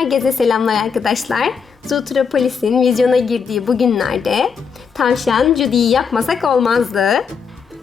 Herkese selamlar arkadaşlar. Zootropolis'in vizyona girdiği bu günlerde tavşan Judy'yi yapmasak olmazdı.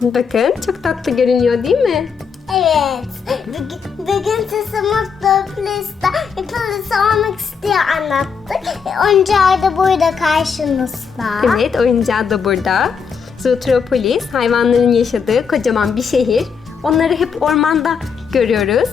Bakın çok tatlı görünüyor değil mi? Evet. Bugün, bugün size Mutlu Plus'ta polis olmak istiyor anlattık. E, Oyuncağı da burada karşınızda. Evet oyuncağı da burada. Zootropolis hayvanların yaşadığı kocaman bir şehir. Onları hep ormanda görüyoruz.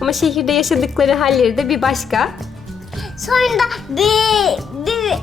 Ama şehirde yaşadıkları halleri de bir başka. Sonra bir, bir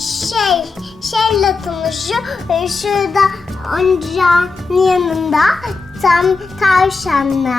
şey şeyle tanışıyor. Şurada oyuncağın yanında tam tavşanla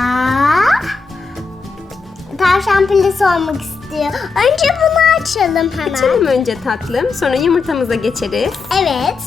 tavşan polisi olmak istiyor. Önce bunu açalım hemen. Açalım önce tatlım sonra yumurtamıza geçeriz. Evet.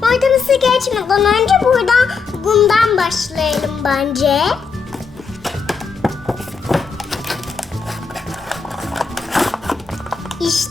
Maydanozu geçmeden önce buradan bundan başlayalım bence.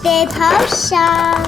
İşte tavşan.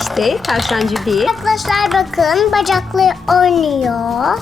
İşte tavşan Judy. Arkadaşlar bakın bacakları oynuyor.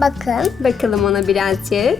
Bakın, Bakalım ona birazcık.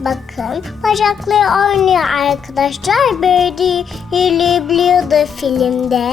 bakın. Bacakları oynuyor arkadaşlar. Böyle yürüyebiliyordu filmde.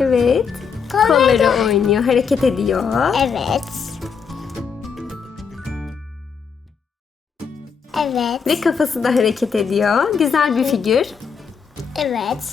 Evet. Kolları oynuyor, hareket ediyor. Evet. Evet. Ve kafası da hareket ediyor. Güzel bir figür. Evet.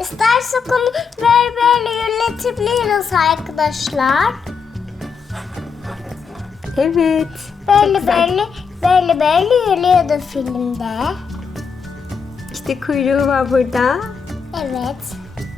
İstersek onu böyle böyle yönetebiliriz arkadaşlar. Evet. Böyle böyle böyle böyle yürüyordu filmde. İşte kuyruğu var burada. Evet.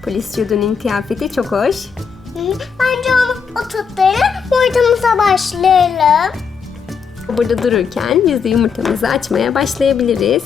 Polis Judy'nin kıyafeti çok hoş. Hı, Bence onu oturtturalım. Yumurtamıza başlayalım. Burada dururken biz de yumurtamızı açmaya başlayabiliriz.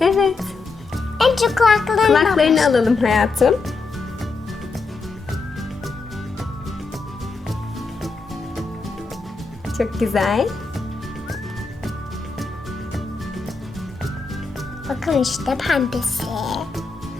Evet. Önce kulaklarına Kulaklarını alalım hayatım. Çok güzel. Bakın işte pembesi.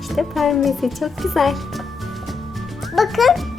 İşte pembesi çok güzel. Bakın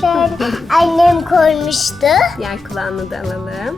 şöyle annem koymuştu. Diğer kulağını da alalım.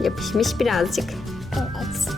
Yapışmış birazcık. evet.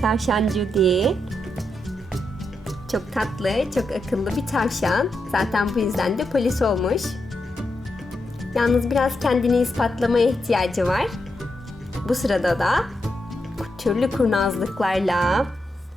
Tavşan Judy. Çok tatlı, çok akıllı bir tavşan. Zaten bu yüzden de polis olmuş. Yalnız biraz kendini ispatlamaya ihtiyacı var. Bu sırada da türlü kurnazlıklarla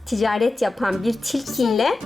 ticaret yapan bir tilkiyle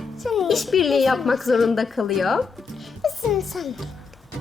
işbirliği yapmak zorunda kalıyor.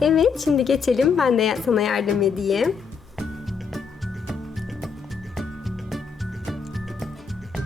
Evet, şimdi geçelim. Ben de sana yardım edeyim.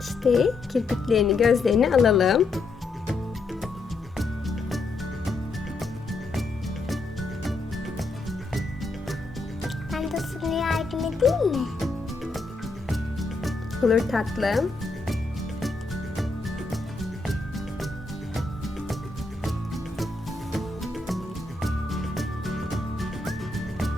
İşte kirpiklerini, gözlerini alalım. Olur tatlım.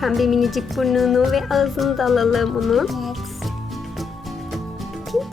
Pembe minicik burnunu ve ağzını da alalım onun. Evet.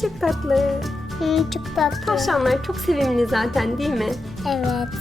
Çok tatlı. Hı, çok tatlı. Tavşanlar çok sevimli zaten değil mi? Evet.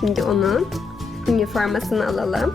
Şimdi onun üniformasını alalım.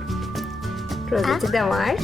Rozeti de var.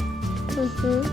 Hı hı.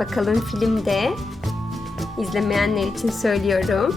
Bakalım filmde izlemeyenler için söylüyorum.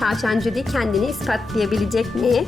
Tavşan Judy kendini ispatlayabilecek mi?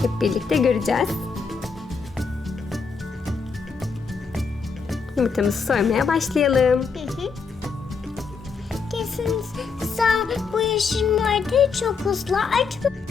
Hep birlikte göreceğiz. Yumurtamızı soymaya başlayalım. Kesin sen bu yeşil mordu çok hızlı açma.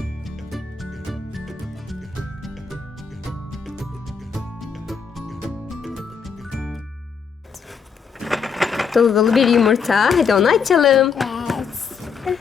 Dolu dolu bir yumurta. Hadi onu açalım. Evet.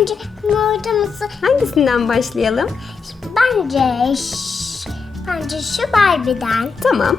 Önce yumurtamızı Hangisinden başlayalım? bence bence şu Barbie'den. Tamam.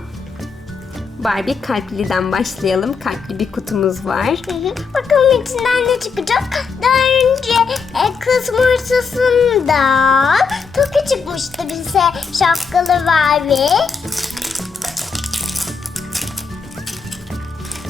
Barbie kalpliden başlayalım. Kalpli bir kutumuz var. Bakalım içinden ne çıkacak. Daha önce e, kız mırtasından Toki çıkmıştı bize şapkalı Barbie.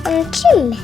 Açayım mı?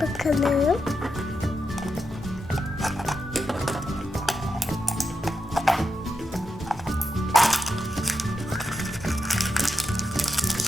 Bakalım.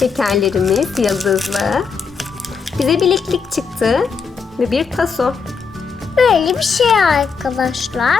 Şekerlerimiz yıldızlı. Bize bileklik çıktı ve bir taso. Böyle bir şey arkadaşlar.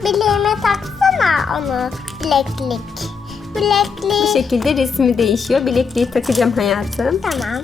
Bileğime taksana onu. Bileklik. Bu Bileklik. şekilde resmi değişiyor. Bilekliği takacağım hayatım. Tamam.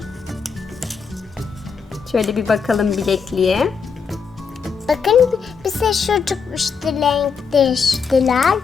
Şöyle bir bakalım bilekliğe. Bakın bize şu çıkmıştı renk değiştiler.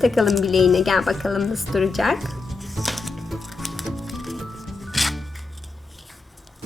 Takalım bileğine. Gel bakalım nasıl duracak.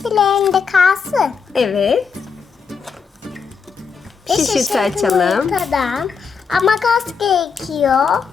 Bileğimde kalsın. Evet. Şişirti açalım. Ortadan. Ama kas gerekiyor.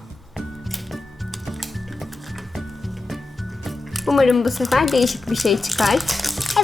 Umarım bu sefer değişik bir şey çıkar.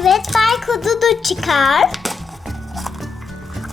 Evet belki da çıkar.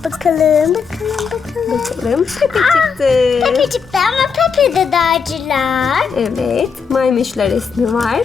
Bakalım bakalım bakalım. Bakalım. Pepe Aa, çıktı. Pepe çıktı ama Pepe de dağcılar. Evet. Maymuşlar resmi var.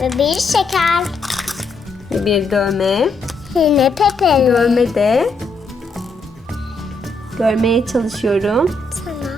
Ve bir şeker. Bir dövme. Yine Pepe. Dövme de. Görmeye çalışıyorum. Tamam.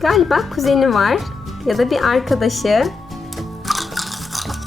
Galiba kuzeni var. Ya da bir arkadaşı.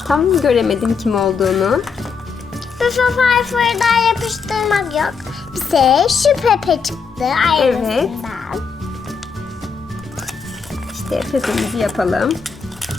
Tam göremedim kim olduğunu. Pepe Pfeiffer'dan yapıştırmak yok. Bize şu Pepe çıktı ayrısından. İşte Pepe'mizi yapalım.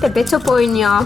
Pepe top oynuyor.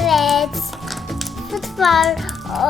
Evet. Futbol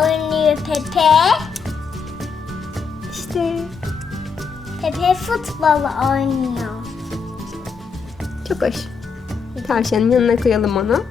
oynuyor Pepe. İşte Pepe futbol oynuyor. çok hoş. Tavşanın yanına koyalım onu.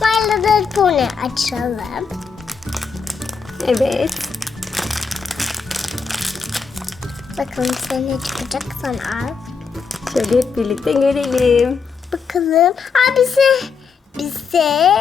My Little Pony açalım. Evet. Bakalım size ne çıkacak sen al. Şöyle hep birlikte görelim. Bakalım. Aa bize. Bize.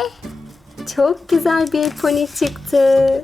Çok güzel bir pony çıktı.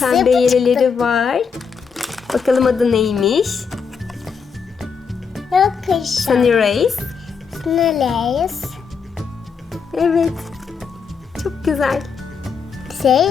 Pembe bu yeleleri var. Bakalım adı neymiş? İşte. Sunny Race. Snowlace. Evet. Çok güzel. Bize.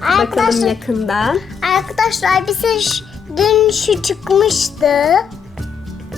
Bakalım Arkadaşlar, yakından. arkadaşlar bize ş- dün şu çıkmıştı.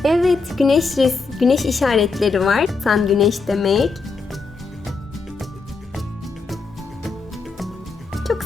Evet, güneş res güneş işaretleri var. Sen güneş demek.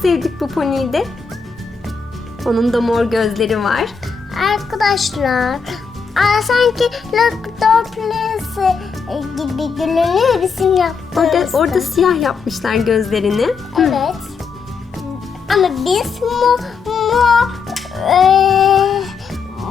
Sevdik bu poniyi de. Onun da mor gözleri var. Arkadaşlar. Aa, sanki Doctor Place gibi görünüyor bizim yaptığımızda. Orada, orada siyah yapmışlar gözlerini. Evet. Ama biz mo, mo, e,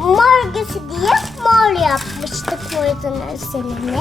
mor gözü diye mor yapmıştık Poison özelini.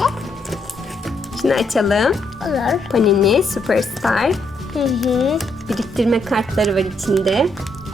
Şimdi açalım. Olur. Panini Superstar. Hı hı. Biriktirme kartları var içinde.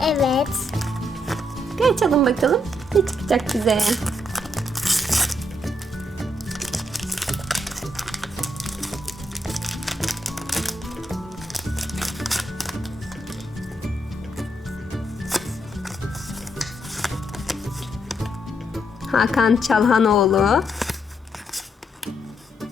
Evet. Bir açalım bakalım. Ne çıkacak bize? Hakan Çalhanoğlu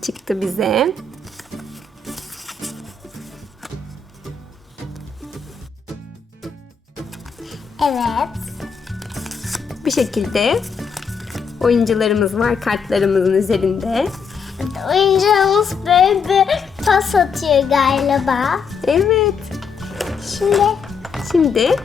çıktı bize. Evet. Bu şekilde oyuncularımız var kartlarımızın üzerinde. Oyuncağımız böyle bir pas atıyor galiba. Evet. Şimdi Şimdi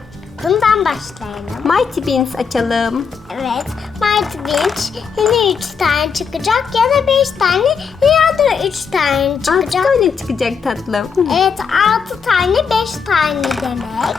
bundan başlayalım. Mighty Beans açalım. Evet. Mighty Beach yine 3 tane çıkacak ya da 5 tane ya da 3 tane 6 çıkacak. tane çıkacak tatlım. Evet 6 tane 5 tane demek.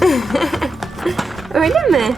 Öyle mi?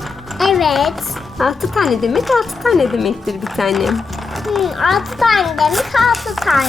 Evet. 6 tane demek 6 tane demektir bir tane. Hmm, 6 tane demek 6 tane.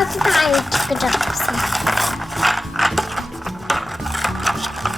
6 tane çıkacak bize.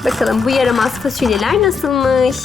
Bakalım bu yaramaz fasulyeler nasılmış?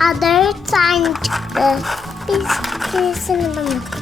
Aa, dört tane çıktı. Biz birisini bana.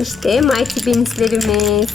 İşte Mighty Beans'lerimiz.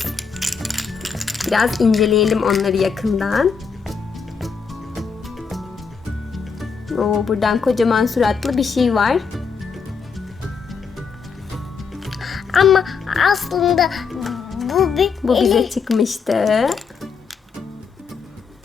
Biraz inceleyelim onları yakından. Oo, buradan kocaman suratlı bir şey var. Ama aslında bu bir Bu bize çıkmıştı.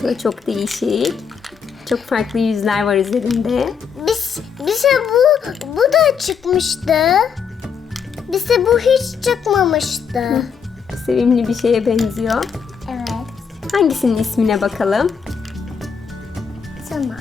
Bu çok değişik. Çok farklı yüzler var üzerinde. Biz, bize bu bu da çıkmıştı. Bize bu hiç çıkmamıştı. Sevimli bir şeye benziyor. Evet. Hangisinin ismine bakalım? Tamam.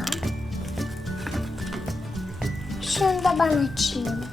Şunu da ben açayım.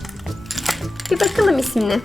Bir bakalım ismine.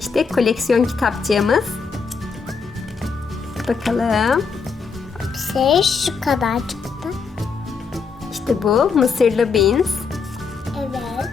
İşte koleksiyon kitapçığımız. Bakalım. Bize şu kadar çıktı. İşte bu Mısırlı beans. Evet.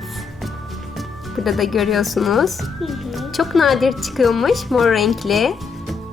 Burada da görüyorsunuz. Hı hı. Çok nadir çıkıyormuş mor renkli.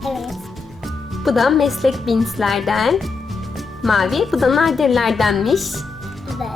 Evet. Bu da meslek beanslerden. Mavi. Bu da nadirlerdenmiş. Evet.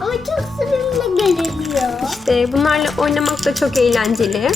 Ama çok sevimli görünüyor. İşte bunlarla oynamak da çok eğlenceli.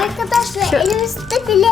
Arkadaşlar Şu- elimizde bile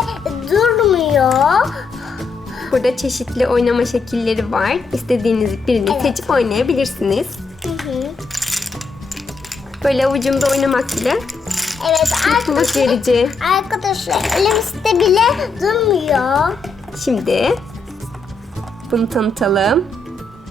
durmuyor. Burada çeşitli oynama şekilleri var. İstediğiniz birini Evet. seçip oynayabilirsiniz. Hı hı. Böyle avucumda oynamak bile Evet mutluluk verici. arkadaşlar elimizde bile durmuyor. Şimdi bunu tanıtalım.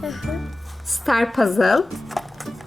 Hı hı. Star Puzzle.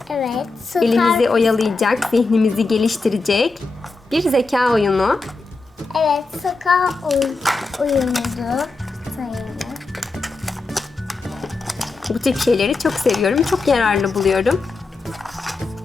Evet. Star... Elimizi oyalayacak, zihnimizi geliştirecek bir zeka oyunu. Evet, saka oy oyunudu Bu tip şeyleri çok seviyorum, çok yararlı buluyorum.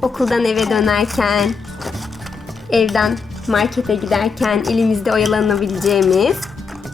Okuldan eve dönerken, evden markete giderken elimizde oyalanabileceğimiz,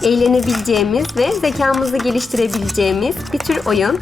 eğlenebileceğimiz ve zekamızı geliştirebileceğimiz bir tür oyun.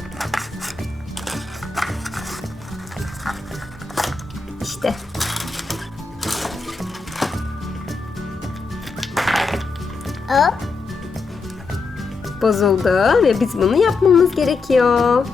Bozuldu ve biz bunu yapmamız gerekiyor.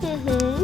hı hı.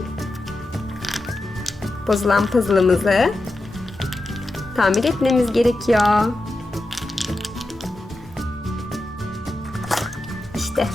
Bozulan puzzle'ımızı tamir etmemiz gerekiyor. İşte.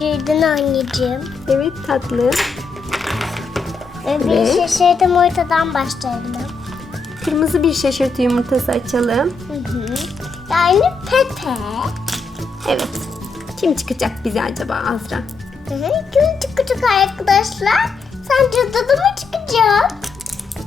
Girdin anneciğim. Evet tatlı. Ve bir Ve- şaşırdım ortadan başlayalım. Kırmızı bir şaşırtı yumurtası açalım. Hı hı. Yani Pepe. Evet. Kim çıkacak bize acaba Azra? Kim çıkacak arkadaşlar? Sence dadı mı çıkacak?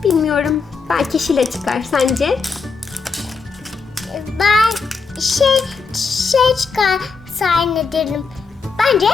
Bilmiyorum. Belki Şile çıkar. Sence? Ben şey şey çıkar zannederim. Bence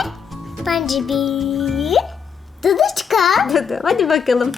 bence bir dadı çıkar. Hadi, hadi bakalım.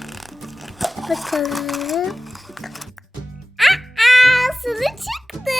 Bakalım. Aa, sarı çıktı.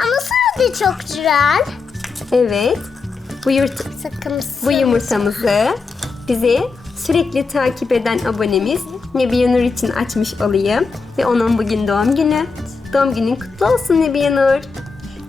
Ama sarı da çok güzel. Evet. Bu, yurt, Sakın bu yumurtamızı bizi sürekli takip eden abonemiz Nebiye Nur için açmış olayım. Ve onun bugün doğum günü. Doğum günün kutlu olsun Nebiye Nur.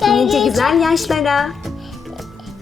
Nice güzel yaşlara.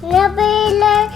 Ne böyle?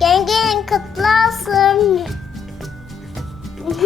Yengenin kutlu olsun.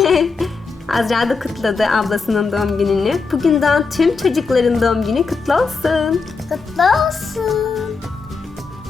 Azra da kutladı ablasının doğum gününü. Bugün doğan tüm çocukların doğum günü kutlu olsun. Kutlu olsun.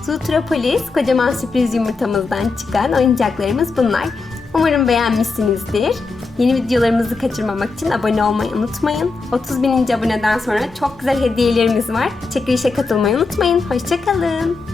Zootropolis kocaman sürpriz yumurtamızdan çıkan oyuncaklarımız bunlar. Umarım beğenmişsinizdir. Yeni videolarımızı kaçırmamak için abone olmayı unutmayın. 30 bininci aboneden sonra çok güzel hediyelerimiz var. Çekilişe katılmayı unutmayın. Hoşçakalın.